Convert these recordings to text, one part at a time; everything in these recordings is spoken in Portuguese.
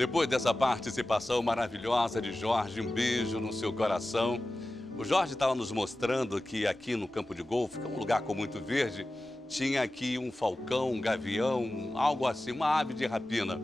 Depois dessa participação maravilhosa de Jorge, um beijo no seu coração. O Jorge estava nos mostrando que aqui no campo de golfe, que é um lugar com muito verde, tinha aqui um falcão, um gavião, algo assim, uma ave de rapina.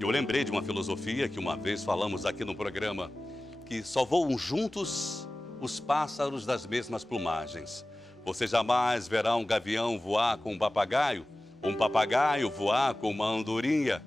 Eu lembrei de uma filosofia que uma vez falamos aqui no programa, que só voam juntos os pássaros das mesmas plumagens. Você jamais verá um gavião voar com um papagaio, ou um papagaio voar com uma andorinha.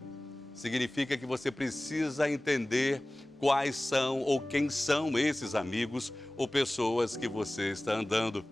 Significa que você precisa entender quais são ou quem são esses amigos ou pessoas que você está andando.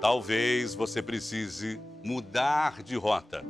Talvez você precise mudar de rota.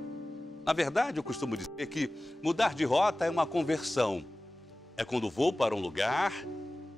Na verdade, eu costumo dizer que mudar de rota é uma conversão. É quando vou para um lugar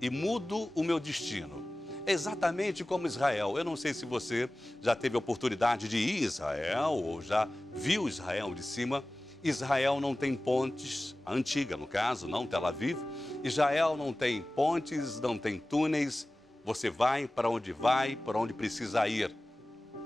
e mudo o meu destino. É exatamente como Israel. Eu não sei se você já teve a oportunidade de ir a Israel ou já viu Israel de cima. Israel não tem pontes, a antiga no caso, não Tel Aviv. Israel não tem pontes, não tem túneis. Você vai para onde vai, para onde precisa ir.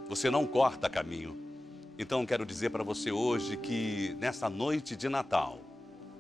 Você não corta caminho. Então quero dizer para você hoje que nessa noite de Natal,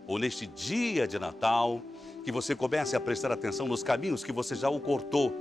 ou neste dia de Natal, que você comece a prestar atenção nos caminhos que você já o cortou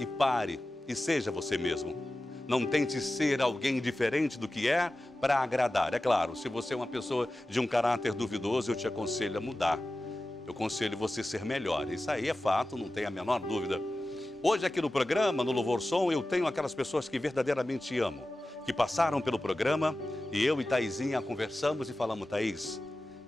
e pare e seja você mesmo. Não tente ser alguém diferente do que é para agradar. É claro, se você é uma pessoa de um caráter duvidoso, eu te aconselho a mudar. Eu aconselho você a ser melhor. Isso aí é fato, não tem a menor dúvida. Hoje aqui no programa, no Louvor Som, eu tenho aquelas pessoas que verdadeiramente amo que passaram pelo programa e eu e Taizinha conversamos e falamos, Thaís,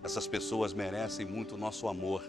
essas pessoas merecem muito nosso amor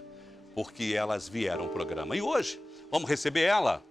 porque elas vieram ao programa. E hoje vamos receber ela,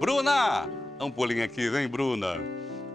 Bruna! Um pulinho aqui, vem Bruna.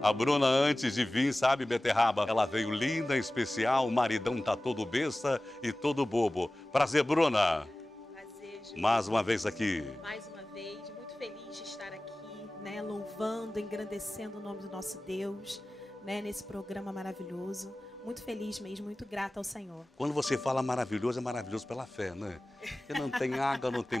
A Bruna, antes de vir, sabe, beterraba, ela veio linda, especial, o maridão tá todo besta e todo bobo. Prazer, Bruna. Prazer, Mais uma vez aqui. Mais uma vez, muito feliz de estar aqui né, louvando, engrandecendo o nome do nosso Deus, né, nesse programa maravilhoso. Muito feliz mesmo, muito grata ao Senhor. Quando você fala maravilhoso, é maravilhoso pela fé, né? E não tem água, não tem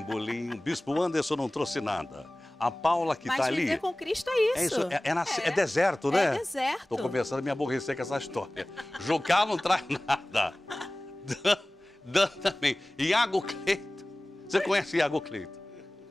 bolinho. Bispo Anderson não trouxe nada. A Paula que está ali. Mas com Cristo é isso. É, isso, é, é, na, é. é deserto, né? É deserto. Estou começando a me aborrecer com essa história. Jogar não traz nada. Dan, Dan também. Iago Cleito. Você conhece Iago Cleito?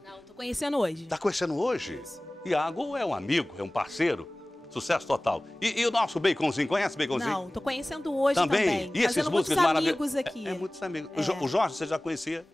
Não, estou conhecendo hoje. Está conhecendo hoje? Isso. Iago é um amigo, é um parceiro. Sucesso total. E, e o nosso Baconzinho, conhece o Baconzinho? Não, tô conhecendo hoje também. também. E esses músicos maravilhosos? aqui. É, é muitos amigos. É. O Jorge, você já conhecia?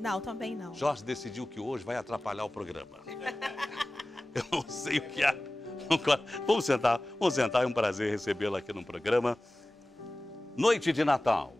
Não, também não. Jorge decidiu que hoje vai atrapalhar o programa. Eu não sei o que é. Vamos sentar, vamos sentar, é um prazer recebê-lo aqui no programa. Noite de Natal.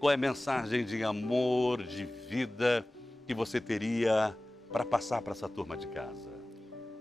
Qual é a mensagem de amor, de vida que você teria para passar para essa turma de casa?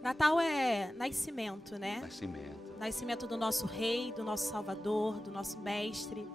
Natal é nascimento, né? Nascimento. Nascimento do nosso rei, do nosso salvador, do nosso mestre,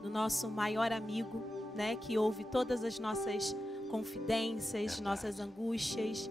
do nosso maior amigo, né? Que ouve todas as nossas confidências, Verdade. nossas angústias.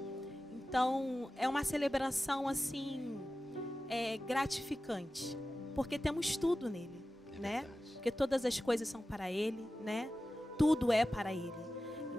Então, é uma celebração assim é, gratificante, porque temos tudo nele, é né? Porque todas as coisas são para ele, né? Tudo é para ele.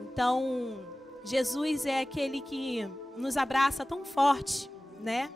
Então, Jesus é aquele que nos abraça tão forte, né?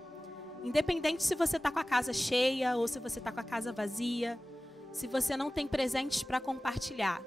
Independente se você está com a casa cheia ou se você está com a casa vazia, se você não tem presentes para compartilhar,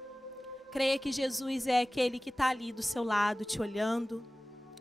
creia que Jesus é aquele que está ali do seu lado, te olhando,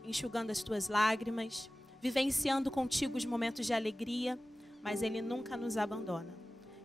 enxugando as tuas lágrimas, vivenciando contigo os momentos de alegria, mas Ele nunca nos abandona.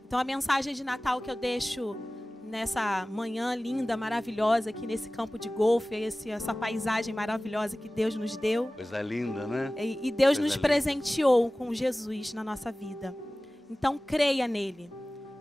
Então a mensagem de Natal que eu deixo nessa manhã linda, maravilhosa aqui nesse campo de golfe, esse, essa paisagem maravilhosa que Deus nos deu. Coisa linda, né? E, e Deus Coisa nos presenteou com Jesus na nossa vida. Então creia nele.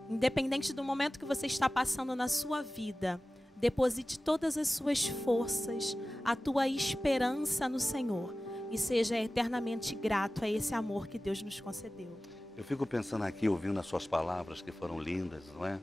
Independente do momento que você está passando na sua vida, deposite todas as suas forças, a tua esperança no Senhor e seja eternamente grato a esse amor que Deus nos concedeu. Eu fico pensando aqui, ouvindo as suas palavras que foram lindas, não é?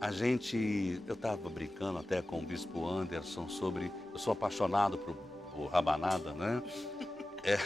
A gente, eu estava brincando até com o Bispo Anderson sobre, eu sou apaixonado por, por rabanada, né? É,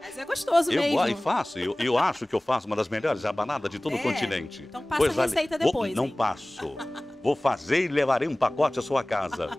Mas é gostoso eu, mesmo. E faço, eu, eu acho que eu faço uma das melhores rabanadas de todo é, o continente. Então passa a receita ali, depois. Vou, não passo. Vou fazer e levarei um pacote à sua casa.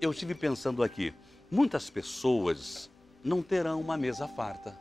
Eu estive pensando aqui, muitas pessoas não terão uma mesa farta.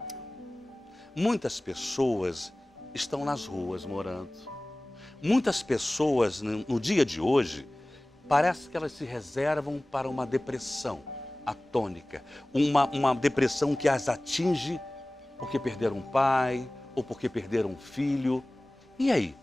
Muitas pessoas estão nas ruas morando Muitas pessoas no dia de hoje parece que elas se reservam para uma depressão atônica, uma, uma depressão que as atinge porque perderam um pai ou porque perderam um filho. E aí?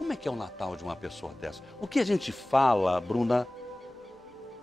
Como é que é o Natal de uma pessoa dessa? O que a gente fala, Bruna,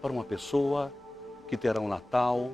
para uma pessoa que terá um Natal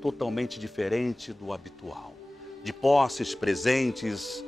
totalmente diferente do habitual? De posses, presentes.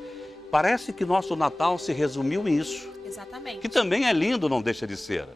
Parece que nosso Natal se resumiu nisso. Exatamente. Que também é lindo, não deixa de ser.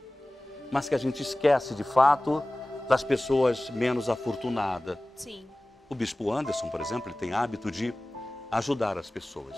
Mas que a gente esquece, de fato, das pessoas menos afortunadas. Sim. O bispo Anderson, por exemplo, ele tem hábito de ajudar as pessoas.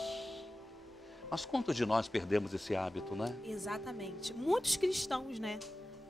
Mas quantos de nós perdemos esse hábito, né? Exatamente. Muitos cristãos, né?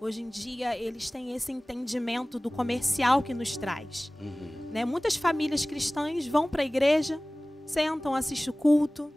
Hoje em dia, eles têm esse entendimento do comercial que nos traz. Uhum. Né? Muitas famílias cristãs vão para a igreja, sentam, assistem o culto,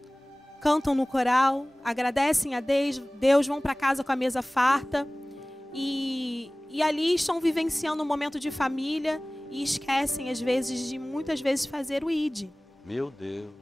cantam no coral, agradecem a Deus, Deus vão para casa com a mesa farta e, e ali estão vivenciando um momento de família e esquecem, às vezes, de muitas vezes fazer o ID. Meu Deus.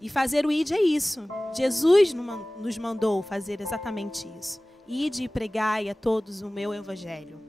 E fazer o ID é isso. Jesus nos mandou fazer exatamente isso. Ide e pregai a todos o meu evangelho.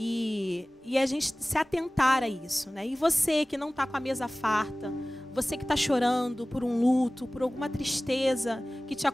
E, e a gente se atentar a isso. Né? E você que não está com a mesa farta, você que está chorando por um luto, por alguma tristeza que te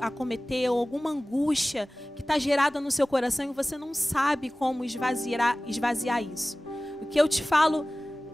acometeu, alguma angústia que está gerada no seu coração e você não sabe como esvaziar, esvaziar isso. O que eu te falo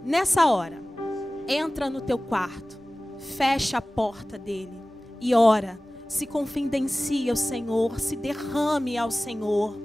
nessa hora, entra no teu quarto, fecha a porta dele e ora se confidencie ao Senhor, se derrame ao Senhor.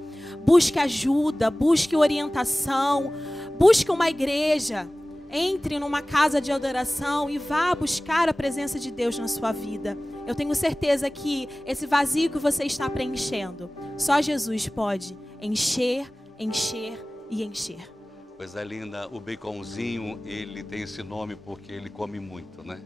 Busque ajuda, busque orientação, busque uma igreja. Entre numa casa de adoração e vá buscar a presença de Deus na sua vida. Eu tenho certeza que esse vazio que você está preenchendo, só Jesus pode encher, encher e encher. Coisa linda, o baconzinho, ele tem esse nome porque ele come muito, né?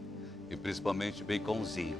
E principalmente baconzinho.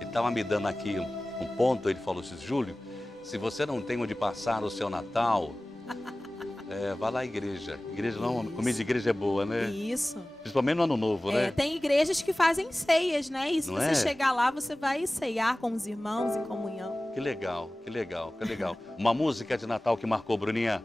Ele estava me dando aqui um ponto, ele falou assim, Júlio, se você não tem onde passar o seu Natal, é, vá lá à igreja. Igreja não, Isso. comida de igreja é boa, né? Isso. Principalmente no ano novo, né? É, tem igrejas que fazem ceias, né? E se não você é? chegar lá, você vai ceiar com os irmãos em comunhão. Que legal, que legal, que legal. Uma música de Natal que marcou, Bruninha?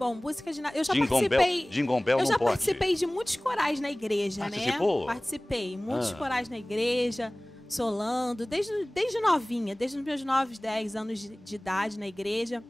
Bom, música de Natal. Eu já Jingle participei. Bell, Jingle Bell eu já pode. participei de muitos corais na igreja, Participou? né? Participei. Muitos ah. corais na igreja solando, desde, desde novinha, desde os meus 9, 10 anos de, de idade na igreja.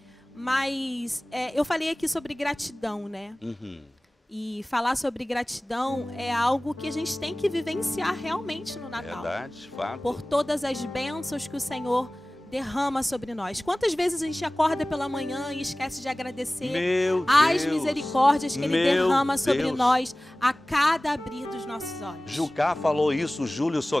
Mas é, eu falei aqui sobre gratidão, né? Uhum. E falar sobre gratidão é algo que a gente tem que vivenciar realmente no Natal. Verdade, fato. Por todas as bênçãos que o Senhor derrama sobre nós. Quantas vezes a gente acorda pela manhã e esquece de agradecer Meu as Deus, misericórdias que Ele derrama sobre Deus. nós a cada abrir dos nossos olhos. Jucá falou isso, Júlio, eu sou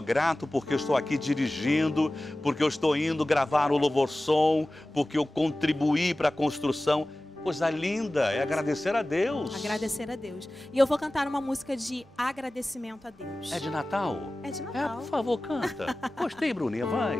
grato porque eu estou aqui dirigindo, porque eu estou indo gravar o louvor som, porque eu contribuí para a construção. Coisa linda, é agradecer a Deus. Agradecer a Deus. E eu vou cantar uma música de agradecimento a Deus. É de Natal? É de Natal. É, por favor, canta. Gostei, Bruninha, vai.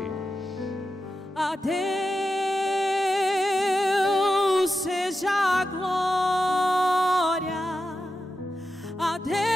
A Deus seja a glória, a Deus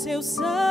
seu sangue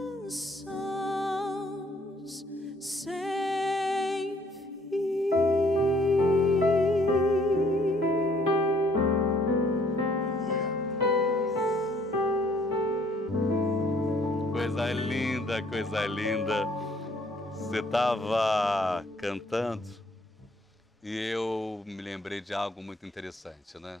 interessante, né?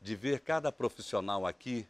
De ver cada profissional aqui,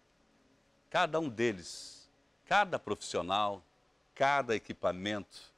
cada um deles, cada profissional, cada equipamento,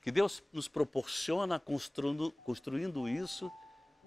que Deus nos proporciona construindo, construindo isso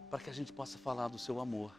para que a gente possa falar do seu amor.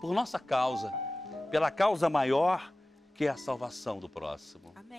Por nossa causa, pela causa maior que é a salvação do próximo. Amém.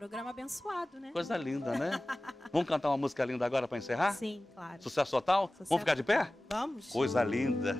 Programa abençoado, né? Coisa linda, né? Vamos cantar uma música linda agora para encerrar? Sim, claro. Sucesso total? Sucesso. Vamos ficar de pé? Vamos. Coisa linda.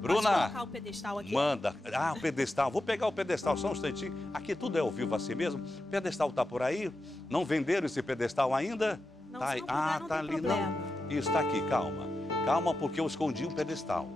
Bruna, colocar o pedestal aqui. manda. Ah, o pedestal. Vou pegar o pedestal só um instantinho. Aqui tudo é ao vivo assim mesmo. O pedestal tá por aí? Não venderam esse pedestal ainda? Não, tá aí. ah, tá ali. problema. Não. Isso, tá aqui, calma. Calma, porque eu escondi o pedestal.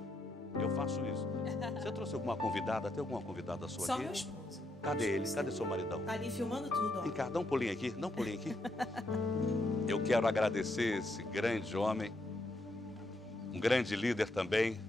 Eu faço isso. Você trouxe alguma convidada? Tem alguma convidada sua Só aqui? meu esposo. Cadê ele? Cadê seu maridão? Tá ali filmando tudo, Vem ó. cá, dá um pulinho aqui, dá um pulinho aqui. Eu quero agradecer esse grande homem, um grande líder também.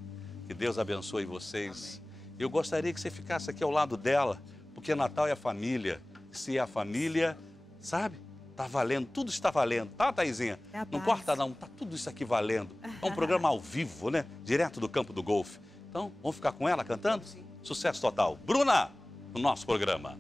Que Deus abençoe vocês. Eu gostaria que você ficasse aqui ao lado dela, porque Natal é a família. Se é a família, sabe? Tá valendo, tudo está valendo, tá, Taizinha? É não corta não, tá tudo isso aqui valendo. É um programa ao vivo, né? Direto do campo do golfe. Então, vamos ficar com ela cantando? Sucesso total. Bruna, no nosso programa.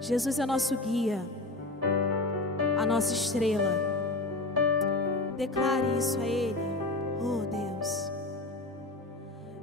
Jesus é nosso guia, a nossa estrela. Declare isso a Ele. Oh Deus.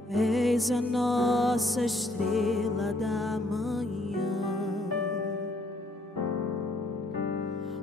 És a nossa estrela da manhã.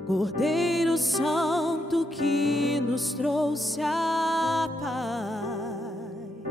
Cordeiro Santo que nos trouxe a paz.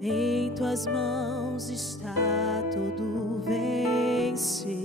Em tuas mãos está todo vencer.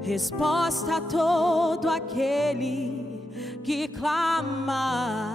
Resposta a todo aquele que clama.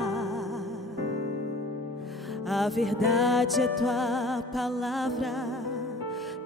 A verdade é tua palavra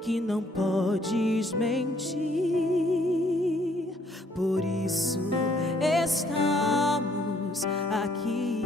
que não podes mentir. Por isso estamos aqui.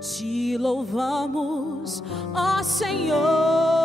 Te louvamos, ó Senhor,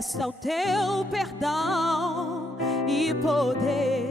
Manifesta o teu perdão e poder.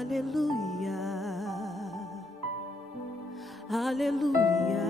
Aleluia. Aleluia.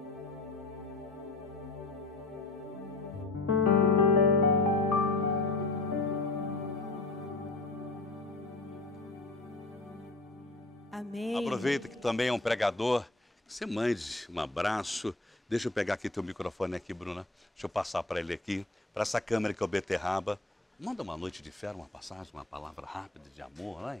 Amém. Aproveita que também é um pregador. Você mande um abraço. Deixa eu pegar aqui teu microfone aqui, Bruna. Deixa eu passar para ele aqui, para essa câmera que é o Beterraba. Manda uma noite de fé, uma passagem, uma palavra rápida de amor, né?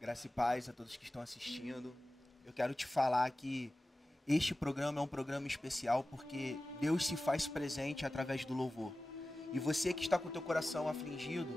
Graça e paz a todos que estão assistindo. Eu quero te falar que este programa é um programa especial porque Deus se faz presente através do louvor. E você que está com o teu coração afligido,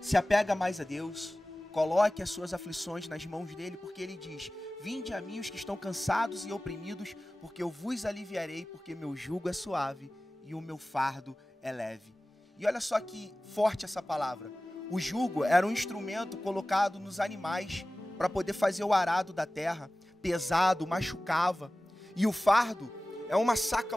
se apega mais a Deus, coloque as suas aflições nas mãos dele, porque ele diz: Vinde a mim os que estão cansados e oprimidos, porque eu vos aliviarei, porque meu jugo é suave e o meu fardo é leve. E olha só que forte essa palavra. O jugo era um instrumento colocado nos animais para poder fazer o arado da terra, pesado, machucava. E o fardo é uma saca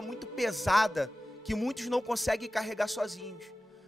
muito pesada que muitos não conseguem carregar sozinhos.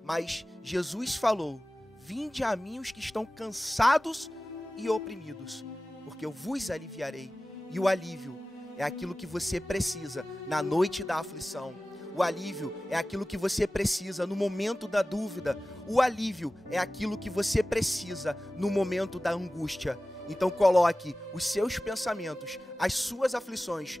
Mas Jesus falou: Vinde a mim os que estão cansados e oprimidos, porque eu vos aliviarei. E o alívio é aquilo que você precisa na noite da aflição. O alívio é aquilo que você precisa no momento da dúvida. O alívio é aquilo que você precisa no momento da angústia. Então coloque os seus pensamentos, as suas aflições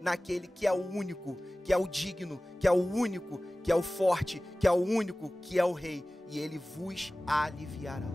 naquele que é o único, que é o digno, que é o único, que é o forte, que é o único, que é o rei, e ele vos aliviará.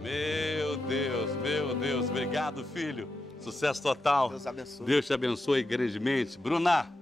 Meu Deus, meu Deus, obrigado, filho. Sucesso total. Deus abençoe. Deus te abençoe grandemente. Bruna,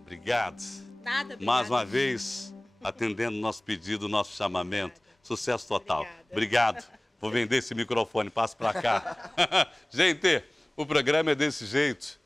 obrigado. Nada, Mais obrigada. uma vez, atendendo nosso pedido, nosso chamamento. Sucesso total. Obrigada. Obrigado. Vou vender esse microfone, passo para cá. Gente, o programa é desse jeito.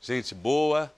Gente boa,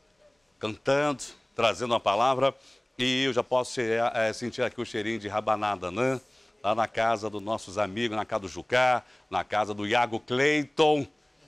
cantando, trazendo uma palavra. E eu já posso cheirar- eh, sentir aqui o cheirinho de rabanada, né? Lá na casa dos nossos amigos, na casa do Jucá, na casa do Iago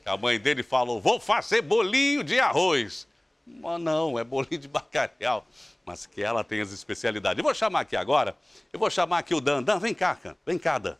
que A mãe dele falou: vou fazer bolinho de arroz. Mas não, é bolinho de bacalhau. Mas que ela tem as especialidades. Eu vou chamar aqui agora, eu vou chamar aqui o Dan. Dan, vem cá, vem cá, Dan.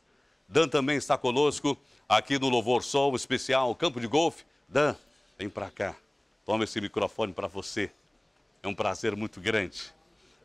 Dan também está conosco aqui no Louvor Sol especial Campo de Golfe. Dan, vem pra cá. Toma esse microfone para você. É um prazer muito grande.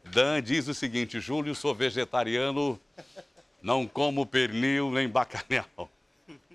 Dan diz o seguinte: Júlio, sou vegetariano, não como pernil nem bacalhau.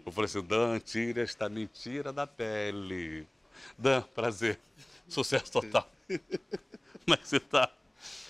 Eu falei assim: Dan, tira esta mentira da pele. Dan, prazer. Sucesso total. Como é que você tá?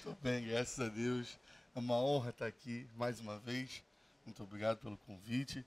Tô bem, graças a Deus. É uma honra estar aqui mais uma vez. Muito obrigado pelo convite.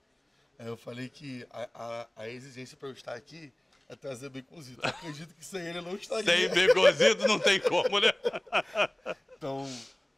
É, eu falei que a, a- a exigência para eu estar aqui é trazer baconzito. Eu acredito que sem ele eu não estaria. Sem becozido não tem como, né? Então,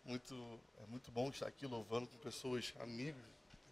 muito, é muito bom estar aqui louvando com pessoas, amigos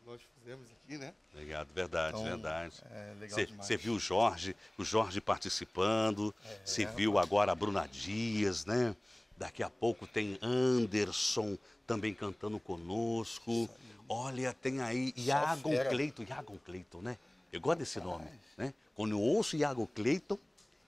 que nós fizemos aqui, né? Obrigado, verdade, Então, verdade. é legal Você demais. você viu o Jorge, o Jorge participando, você viu agora a Bruna Dias, né? Daqui a pouco tem Anderson também cantando conosco. Olha, tem aí Iago. Cleiton, Iago Cleiton, né? Eu gosto desse nome, né? Quando eu ouço Iago Cleiton,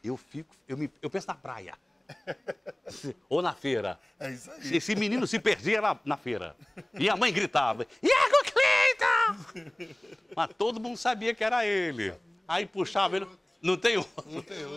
eu fico, eu, me, eu penso na praia. Ou na feira. É isso aí. Esse menino se perdia lá na feira. E a mãe gritava, Iago Cleiton! Mas todo mundo sabia que era ele. Aí puxava ele. Não tem outro.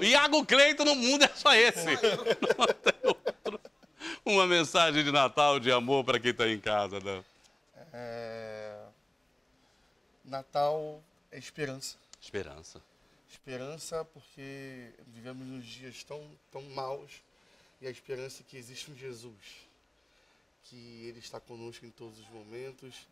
Iago Cleiton no mundo é só esse. Não tem outro. Uma mensagem de Natal, de amor para quem está em casa, né? É, Natal é esperança. Esperança. Esperança porque vivemos nos dias tão, tão maus e a esperança que existe um Jesus, que Ele está conosco em todos os momentos.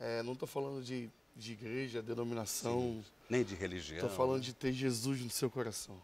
É, não estou falando de, de igreja, denominação, Nem de religião. estou falando de ter Jesus no seu coração,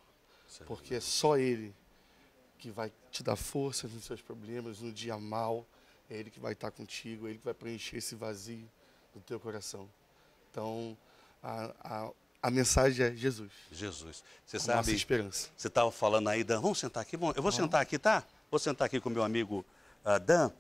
Sim. porque é só Ele que vai te dar força nos seus problemas, no dia mal, é Ele que vai estar contigo, é Ele que vai preencher esse vazio do teu coração. Então, a, a, a mensagem é Jesus. Jesus. Você a nossa sabe, esperança. Você estava falando aí, Dan, vamos sentar aqui? Vamos- Eu vou sentar aqui, tá? Vou sentar aqui com meu amigo ah, Dan.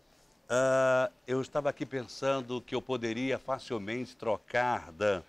Ah, eu estava aqui pensando que eu poderia facilmente trocar, Dan,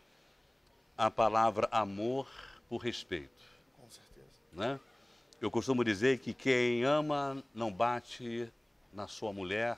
a palavra amor por respeito. Com certeza. Né? Eu costumo dizer que quem ama não bate na sua mulher,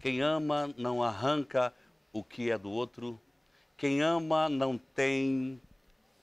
quem ama não arranca o que é do outro, quem ama não tem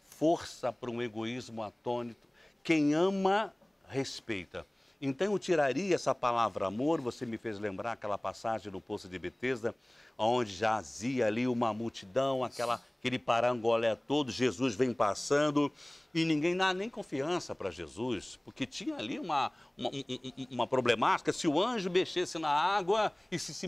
força para um egoísmo atônito, quem ama respeita. Então eu tiraria essa palavra amor, você me fez lembrar aquela passagem no Poço de Betesda, onde jazia ali uma multidão, aquela, aquele parangolé todo, Jesus vem passando e ninguém dá nem confiança para Jesus, porque tinha ali uma, uma, um- um- uma problemática, se o anjo mexesse na água e se se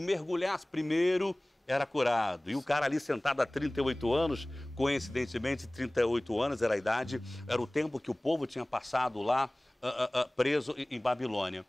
mergulhasse primeiro, era curado. E o cara ali sentado há 38 anos, coincidentemente, 38 anos era a idade, era o tempo que o povo tinha passado lá uh, uh, uh, preso em Babilônia.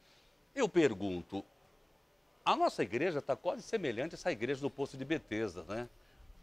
Eu pergunto, a nossa igreja está quase semelhante a essa igreja do Poço de Betesda, né?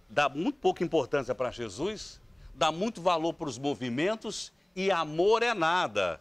Dá muito pouca importância para Jesus, dá muito valor para os movimentos e amor é nada.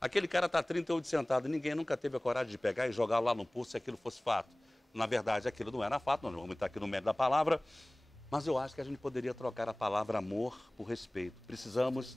Aquele cara está 38 sentado, ninguém nunca teve a coragem de pegar e jogar lá no poço se aquilo fosse fato. Na verdade, aquilo não era fato, nós vamos estar aqui no meio da palavra, mas eu acho que a gente poderia trocar a palavra amor por respeito. Precisamos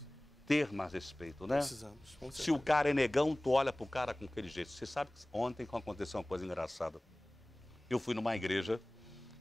ter mais respeito, né? Precisamos. Se o cara é negão, tu olha pro cara com aquele jeito. Você sabe que ontem aconteceu uma coisa engraçada. Eu fui numa igreja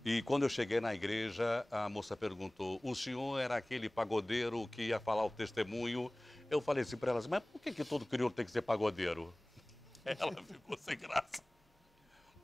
e quando eu cheguei na igreja, a moça perguntou: o senhor era aquele pagodeiro que ia falar o testemunho? Eu falei assim para ela: mas por que, que todo crioulo tem que ser pagodeiro? Ela ficou sem graça.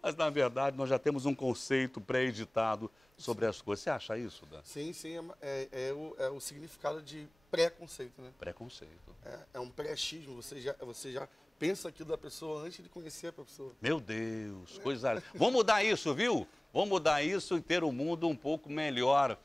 Mas na verdade nós já temos um conceito pré-editado sobre as coisas. Você acha isso, Dan? Sim, sim, é, é, é o, é o significado de preconceito, né? Preconceito. É, é um pré-achismo, você já, você já pensa aquilo da pessoa antes de conhecer a pessoa. Meu Deus, coisa. Vamos mudar isso, viu? Vamos mudar isso e ter o um mundo um pouco melhor.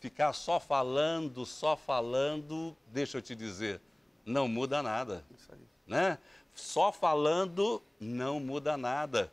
Ficar só falando, só falando, deixa eu te dizer, não muda nada. Isso aí. Né? Só falando não muda nada.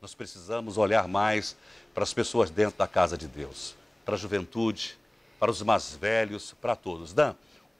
Nós precisamos olhar mais para as pessoas dentro da casa de Deus, para a juventude, para os mais velhos, para todos. Dan,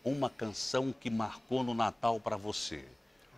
uma canção que marcou no Natal para você.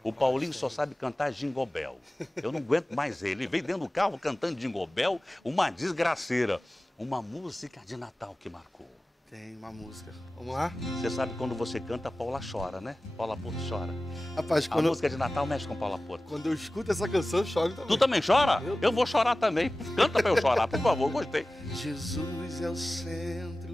O Paulinho só sabe cantar Jingle Bell. Eu não aguento mais ele. Ele vem dentro do carro cantando Jingle Bell, uma desgraceira. Uma música de Natal que marcou. Tem uma música. Vamos lá? Você sabe quando você canta, Paula chora, né? Paula Porto chora. Rapaz, A quando, eu, música de Natal mexe com Paula Porto. quando eu escuto essa canção, eu choro também. Tu também chora? Eu- Eu vou chorar também. Canta pra eu chorar, por favor, gostei. Jesus é o centro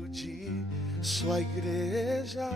sua igreja.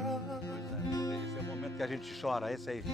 Esse é o momento que a gente chora, esse aí.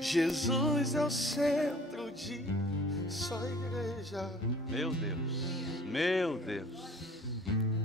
Jesus é o centro de sua igreja. Meu Deus, meu Deus.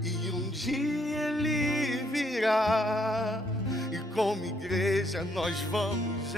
E um dia ele virá. E como igreja nós vamos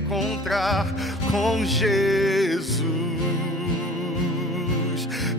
encontrar com Jesus.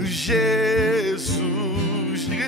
Jesus,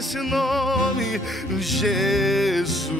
esse nome, Jesus.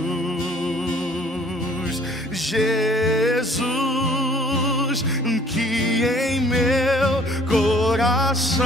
Jesus, que em meu coração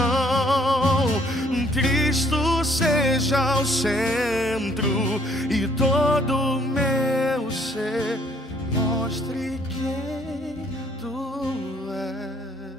Cristo seja o centro e todo meu ser mostre quem tu és.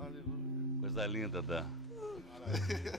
Aleluia. Coisa linda, Dan.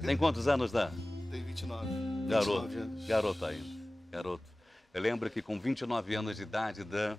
Tem quantos anos, Dan? Tem 29. Garoto, 29 anos. garoto ainda, garoto. Eu lembro que com 29 anos de idade, Dan,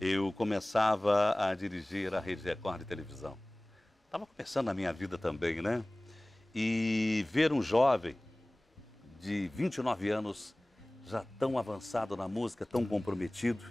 eu começava a dirigir a Rede Record de televisão. Estava começando a minha vida também, né? E ver um jovem de 29 anos já tão avançado na música, tão comprometido,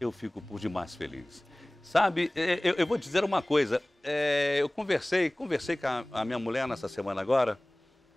eu fico por demais feliz. Sabe, eu, eu vou dizer uma coisa. eh, eu conversei, conversei com a, a minha mulher nessa semana agora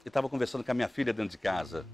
e estava conversando com a minha filha dentro de casa.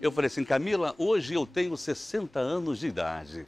Eu falei assim, Camila, hoje eu tenho 60 anos de idade,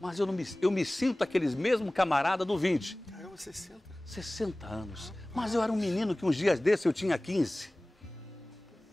mas eu, não me, eu me sinto aqueles mesmo camarada do 20. Caramba, 60. 60 anos. Mas eu era um menino que uns dias desses eu tinha 15.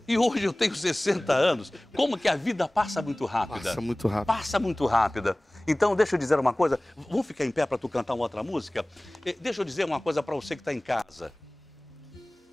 E hoje eu tenho 60 anos. Como que a vida passa muito rápida? Passa muito rápido. Passa muito rápida. Então, deixa eu dizer uma coisa. Vamos ficar em pé para tu cantar uma outra música? Deixa eu dizer uma coisa para você que está em casa.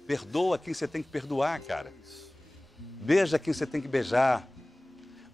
Perdoa quem você tem que perdoar, cara. Beija quem você tem que beijar.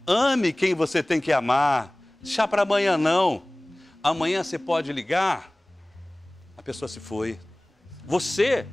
Ame quem você tem que amar. Deixa para amanhã não. Amanhã você pode ligar, a pessoa se foi. Você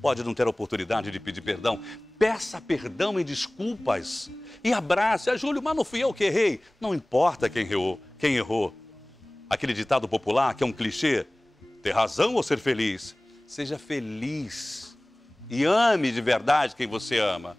pode não ter a oportunidade de pedir perdão. Peça perdão e desculpas. E abrace. Ah, Júlio, mas não fui eu que errei. Não importa quem errou. Quem errou. Aquele ditado popular que é um clichê. Ter razão ou ser feliz? Seja feliz. E ame de verdade quem você ama.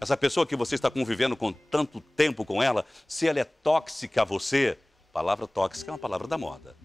Essa pessoa que você está convivendo com tanto tempo com ela, se ela é tóxica a você, palavra tóxica é uma palavra da moda.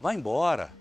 Vai embora.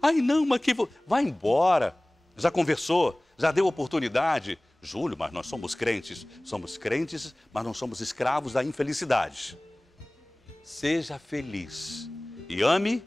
Ai, não, mas que. vo- Vai embora. Já conversou, já deu oportunidade. Júlio, mas nós somos crentes. Somos crentes, mas não somos escravos da infelicidade. Seja feliz e ame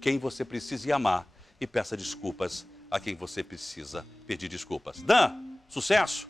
quem você precisa amar e peça desculpas a quem você precisa pedir desculpas. Dan, Sucesso.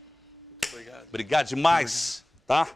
Muito obrigado. Obrigado demais, tá?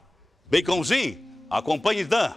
Baconzinho, acompanhe Dan.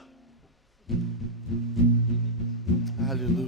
Aleluia.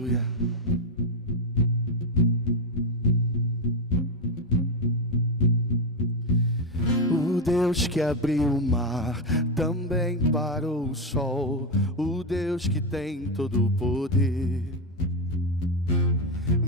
Deus que abriu o mar também parou o sol. O Deus que tem todo o poder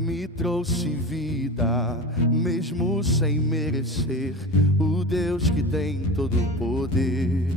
me trouxe vida, mesmo sem merecer. O Deus que tem todo o poder.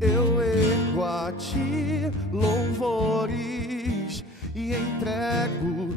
Eu ergo a ti louvores e entrego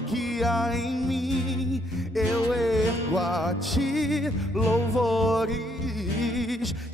que há em mim. Eu ergo a ti louvores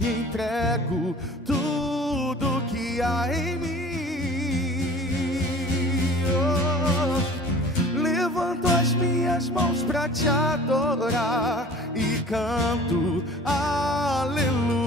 e entrego tudo que há em mim. Oh, levanto as minhas mãos para te adorar e canto aleluia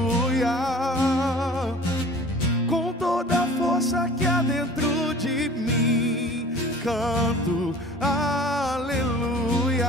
com toda a força que há dentro de mim. Canto aleluia,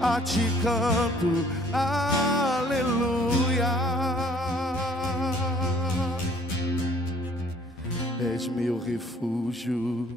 a ti canto aleluia. És meu refúgio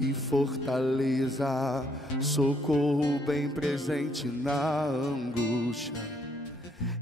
e fortaleza, socorro bem presente na angústia.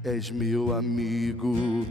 És meu amigo,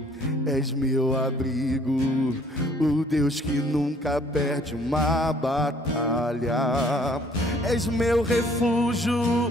és meu abrigo, o Deus que nunca perde uma batalha. És meu refúgio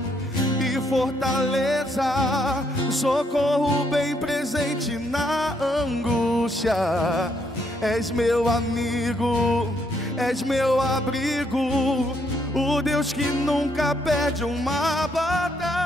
e fortaleza, socorro bem presente na angústia. És meu amigo, és meu abrigo, o Deus que nunca perde uma batalha.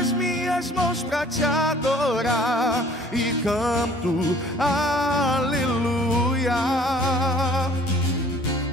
As minhas mãos para te adorar e canto aleluia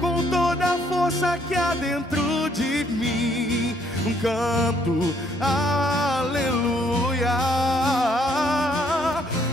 com toda a força que há dentro de mim. Canto aleluia.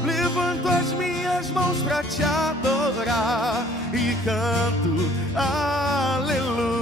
Levanto as minhas mãos para te adorar e canto aleluia.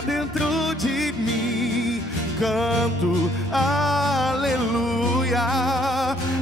Dentro de mim, canto aleluia.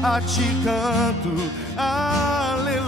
A ti canto aleluia.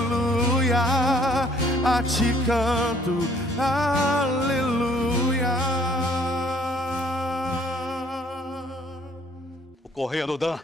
A ti canto aleluia. Correndo, Dan.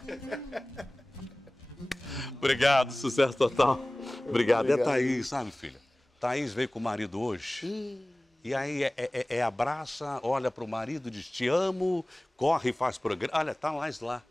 Obrigado, sucesso total. Obrigado. É a Thaís, sabe, filha? Thaís veio com o marido hoje. E aí é, é- é abraça, olha pro marido, diz te amo, corre e faz programa. Olha, tá mais lá.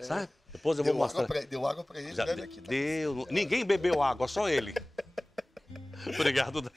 Sabe? Depois eu vou Deu mostrar. pra, deu água pra ele, Já bebe de- aqui. tá? deu. Ninguém bebeu água, só ele. Obrigado, Dan.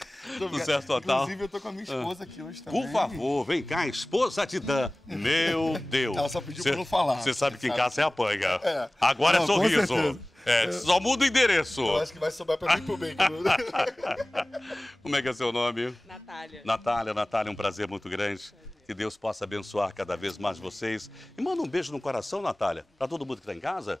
Tô obrigado. Sucesso total. Inclusive, eu tô com a minha esposa aqui hoje também. Por favor, vem cá, esposa de Dan. Meu Deus. Ela só pediu Cê- pra não falar. Você sabe que em Sabe? casa você apanha. É. Agora Não, é com sorriso. Certeza. É, só muda o endereço. Eu acho que vai sobrar pra mim pro bem. Como é que é seu nome? Natália. Natália, Natália, um prazer muito grande. Que Deus possa abençoar cada vez mais vocês. E manda um beijo no coração, Natália, para todo mundo que está em casa.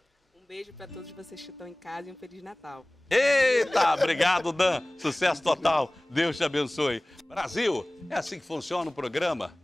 Um beijo para todos vocês que estão em casa e um Feliz Natal. Eita, obrigado, Dan. Sucesso total. Deus te abençoe. Brasil, é assim que funciona o programa.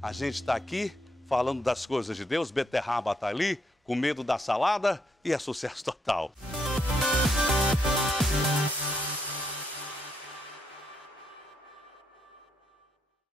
A gente está aqui falando das coisas de Deus. Beterraba está ali, com medo da salada e é sucesso total.